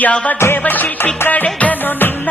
ಯಾವ ದೇವಶಿಲ್ಪಿ ಕಡೆದನು ನಿನ್ನ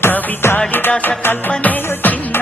ಕವಿ ಕಾಳಿದಾಸ ಕಲ್ಪನೆಯು ಚಿನ್ನ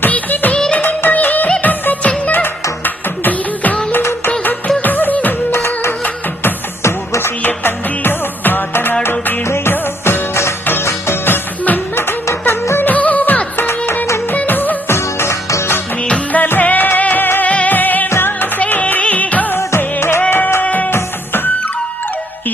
ಪ್ರೀತಿ ಬೇರಲಿಂದು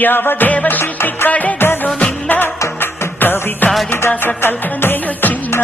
ಯಾವ ದೇವಶಿಲ್ಪಿ ಕಡೆದನು ನಿನ್ನ ಕವಿ ಕಾಳಿದಾಸ ಕಲ್ಪನೆಯು ಚಿನ್ನ